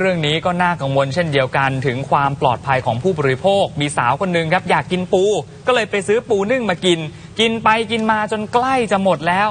เรื่องนี้ก็น่ากังวลเช่นเดียวกันถึงความปลอดภัยของผู้บริโภค มีสาวคนหนึ่งครับอยากกินปู ก็เลยไปซื้อปูนึ่งมากิน กินไปกินมาจนใกล้จะหมดแล้ว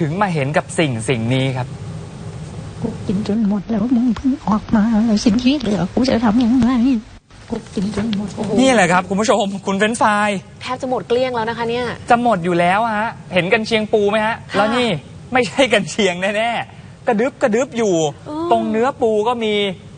ถึงมาเห็นกับสิ่งสิ่งนี้ครับ กูกินจนหมดแล้วมึงเพิ่งออกมาแล้วสิ่งที่เหลือกูจะทำยังไงกูกินจนหมดนี่แหละครับคุณผู้ชมคุณเฟรนช์ฟรายแทบจะหมดเกลี้ยงแล้วนะคะเนี่ย จะหมดอยู่แล้วฮะ เห็นกันเชียงปูไหมฮะค่ะแล้วนี่ไม่ใช่กันเชียงแน่ๆกระดึบกระดึบอยู่อืมตรงเนื้อปูก็มี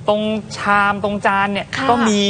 ตรงชามตรงจานเนี่ยค่ะ ก็มี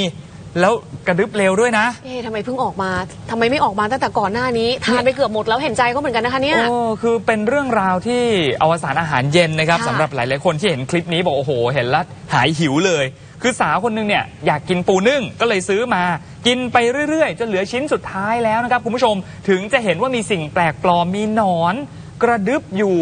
แล้วกระดึบเร็วด้วยนะ เอ๊ะทำไมเพิ่งออกมาทำไมไม่ออกมาตั้งแต่ก่อนหน้านี้ ทานไปเกือบหมดแล้วเห็นใจเขาเหมือนกันนะคะเนี่ย โอ้คือเป็นเรื่องราวที่อวสานอาหารเย็นนะครับค่ะสำหรับหลาย ๆ คนที่เห็นคลิปนี้บอกโอ้โห เห็นแล้วหายหิวเลย คือสาวคนหนึงเนี่ยอยากกินปูนึ่งก็เลยซื้อมา กินไปเรื่อย ๆ จนเหลือชิ้นสุดท้ายแล้วนะครับ คุณผู้ชมถึงจะเห็นว่ามีสิ่งแปลกปลอมมีหนอน กระดึบอยู่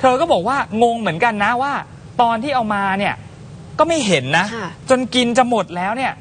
เธอก็บอกว่างงเหมือนกันนะว่า ตอนที่เอามาเนี่ย ก็ไม่เห็นนะ ค่ะ จนกินจะหมดแล้วเนี่ย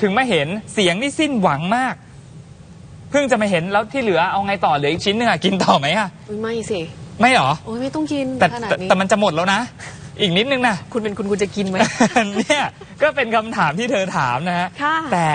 ถึงมาเห็นเสียงนี่สิ้นหวังมาก เพิ่งจะมาเห็นแล้วที่เหลือเอาไงต่อเหลืออีกชิ้นหนึงอะกินต่อไหมอะอุ๊ยไม่สิ ไม่หรอโอ้ยไม่ต้องกินแต่ขนาดแต่นี้ แต่มันจะหมดแล้วนะ อีกนิดนึงนะ คุณเป็นคุณคุณจะกินไหม เนี่ยก็เป็นคำถามที่เธอถามนะฮะค่ะ แต่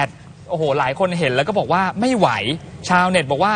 โอ้โหหลายคนเห็นแล้วก็บอกว่าไม่ไหว ชาวเน็ตบอกว่า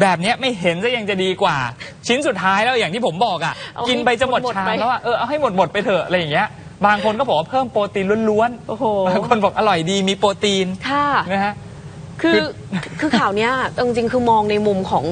แบบเนี้ยไม่เห็นซะยังจะดีกว่า ชิ้นสุดท้ายแล้วอย่างที่ผมบอกอะ เอาให้กินไปจะหมดหมดๆชามไป แล้วอะเออเอาให้หมดหมดๆไปเถอะอะไรอย่างเงี้ย บางคนก็บอกว่าเพิ่มโปรตีนล้วนโอ้โห ๆบางคนบอกอร่อยดีมีโปรตีนค่ะ นะฮะ คือคือคือข่าวเนี้ยเอาจริงๆคือมองในมุมของ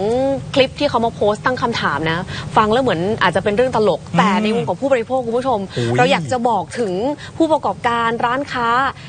คลิปที่เขามาโพสต์ตั้งคำถามนะ ฟังแล้วเหมือนอาจจะเป็นเรื่องตลก แต่ในมุมของผู้บริโภคคุณผู้ชม โอ้ยเราอยากจะบอกถึงผู้ประกอบการร้านค้า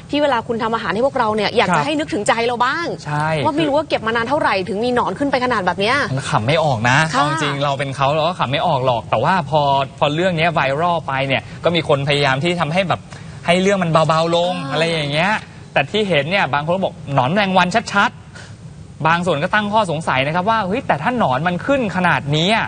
ที่เวลาคุณทำอาหารให้พวกเราเนี่ยอยากครัจะบให้นึกถึงใจเราบ้างใช่ ว่าไม่รู้ว่าเก็บมานานเท่าไหร่ถึงมีหนอนขึ้นไปขนาดแบบเนี้ย ขำไม่ออกนะค่ะเอาจริงๆเราเป็นเขาเราก็ขำไม่ออกหรอก แต่ว่าพอพอเรื่องเนี้ไวรัลไปเนี่ยก็มีคนพยายามที่ทำให้แบบให้เรื่องมันเบาๆลงอ่าอะไรอย่างเงี้ย แต่ที่เห็นเนี่ยบางคนก็บอกหนอนแมลงวันชัดๆ บางส่วนก็ตั้งข้อสงสัยนะครับว่าเฮ้ยแต่ถ้าหนอนมันขึ้นขนาดนี้อะ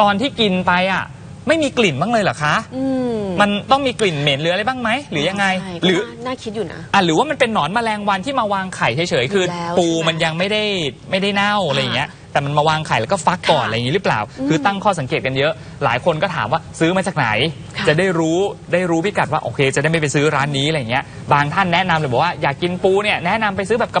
ตอนที่กินไปอะ ไม่มีกลิ่นบ้างเลยเหรอคะ อืมมันต้องมีกลิ่นเหม็นหรืออะไรบ้างไหมหรือยังไง ใช่หรือก็น่าน่าคิดอยู่นะ อะหรือว่ามันเป็นหนอนแมลงวันที่มาวางไข่เฉยๆ คืออยู่แล้วปูใช่ไหมมันยังไม่ได้ไม่ได้เน่าอะไรอย่างเงี้ย แต่มันมาวางไข่แล้วก็ฟักก่อนค่ะอะไรอย่างงี้หรือเปล่าอืมคือตั้งข้อสังเกตกันเยอะ หลายคนก็ถามว่าซื้อมาจากไหนค่ะ จะได้รู้ได้รู้พิกัดว่าโอเค จะได้ไม่ไปซื้อร้านนี้อะไรอย่างเงี้ยบางท่านแนะนำเลยบอกว่าอยากกินปูเนี่ยแนะนำไปซื้อแบบกร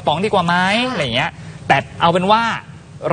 ะป๋องดีกว่าไหมอะไรอย่างเงี้ยแต่เอาเป็นว่า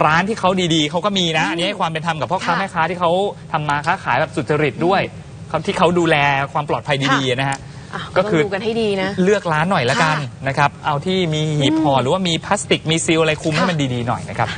ร้านที่เขาดีๆเขาก็มีนะอันนี้ให้ความเป็นธรรมกับพ่อค้าค่ะ แม่ค้าที่เขาทำมาค้าขายแบบสุจริตด้วยเขาที่เขาดูแลความปลอดภัยดีๆนะฮะ อะก็ก็คือดูกันให้ดีนะ เลือกร้านหน่อยละกันค่ะนะครับ เอาที่มีหีบห่อหรือว่ามีพลาสติกมีซีลอะไรคลุมค่ะให้มันดีๆหน่อยนะครับ